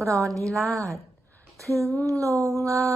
กรอนนิราศถึงโลงเหล่า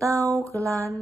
เต้ากลัน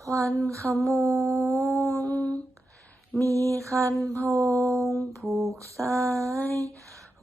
ควันขมงมีคันโพงผูกสาย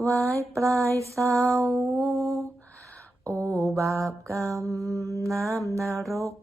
ไว้ปลายเสา โอบาปกรรมน้ำนรก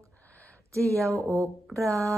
เจียวอกเรา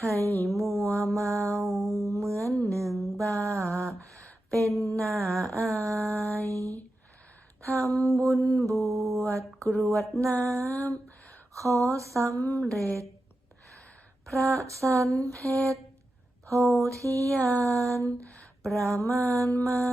ให้มัวเมาเหมือนหนึ่งบ้า เป็นหน้าอา ทำบุญบวชกรวดน้ำ ขอสำเร็จ พระสันเพชรโพธิญาณประมาณไม้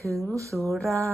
ถึงสุรา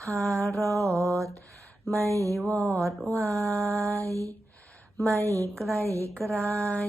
พารอด ไม่วอดวาย ไม่ใกลกลาย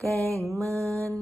แกล้งเมิน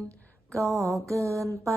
ก็เกินไป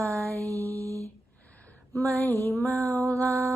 ไม่เมาเหล้า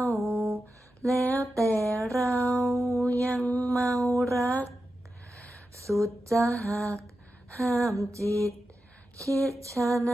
แล้วแต่เรายังเมารัก สุดจะหักห้ามจิต คิดชะไหน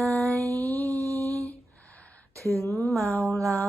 ถึงเมาเหล้า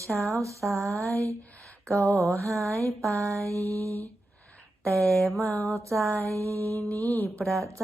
เช้าสาย ก็หายไป แต่เมาใจนี่ประจ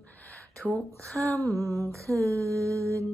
ำทุกค่ำคืน